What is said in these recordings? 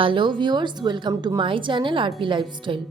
Hello viewers welcome to my channel RP lifestyle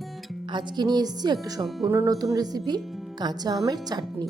আজকে নিয়ে এসেছি একটা সম্পূর্ণ নতুন রেসিপি কাঁচা আমের চাটনি।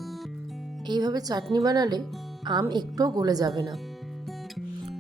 এইভাবে চাটনি বানালে আম একটুও গলে যাবে না।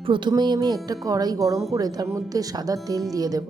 প্রথমেই আমি একটা কড়াই গরম করে তার মধ্যে সাদা তেল দিয়ে দেব।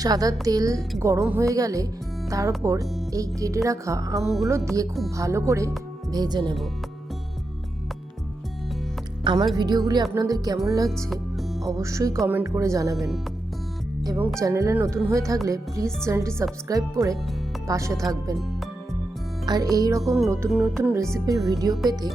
সাদা তেল গরম হয়ে গেলে তার উপর এই কেটে রাখা আমগুলো দিয়ে খুব ভালো করে ভেজে নেব। আমার ভিডিওগুলি আপনাদের কেমন লাগছে অবশ্যই কমেন্ট করে জানাবেন। এবং চ্যানেলে নতুন হয়ে থাকলে প্লিজ চ্যানেলটি সাবস্ক্রাইব করে পাশে থাকবেন। আর এই রকম নতুন নতুন রেসিপির ভিডিও পেতে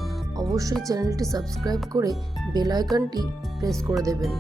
অবশ্যই চ্যানেলটি সাবস্ক্রাইব করে বেল আইকনটি প্রেস করে দেবেন।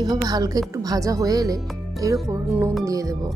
এভাবে হালকা একটু ভাজা হয়ে এলে এর ওপর নুন দিয়ে দেব।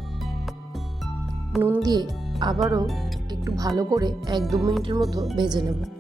নুন দিয়ে আবারও একটু ভালো করে এক দু মিনিটের মতো ভেজে নেব।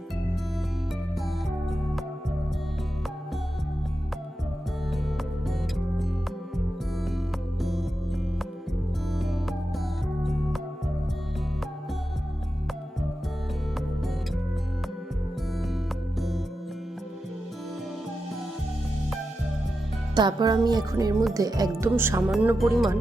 তারপর আমি এখন এর মধ্যে একদম সামান্য পরিমাণ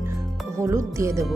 হলুদ দিয়ে দেব।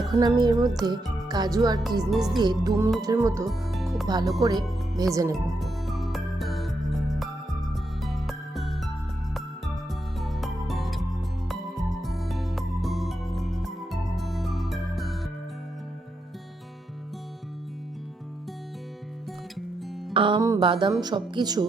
এখন আমি এর মধ্যে কাজু আর কিশমিশ দিয়ে দু মিনিটের মতো খুব ভালো করে ভেজে নেব। আম, বাদাম সব কিছু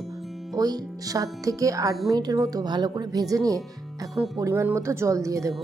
ওই সাত থেকে আট মিনিটের মতো ভালো করে ভেজে নিয়ে এখন পরিমাণ মতো জল দিয়ে দেব।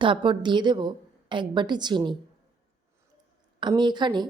তারপর দিয়ে দেব এক বাটি চিনি। আমি এখানে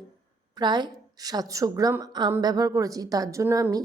প্রায় সাতশো গ্রাম আম ব্যবহার করেছি, তার জন্য আমি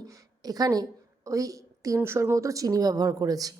এখানে ওই তিনশোর মতো চিনি ব্যবহার করেছি।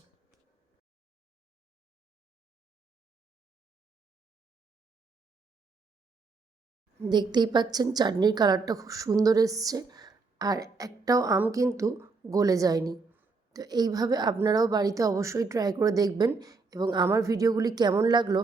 দেখতেই পাচ্ছেন চাটনির কালারটা খুব সুন্দর এসছে আর একটাও আম কিন্তু গলে যায়নি। তো এইভাবে আপনারাও বাড়িতে অবশ্যই ট্রাই করে দেখবেন এবং আমার ভিডিওগুলি কেমন লাগল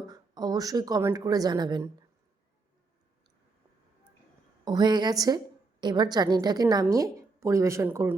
অবশ্যই কমেন্ট করে জানাবেন। হয়ে গেছে, এবার চাটনিটাকে নামিয়ে পরিবেশন করুন।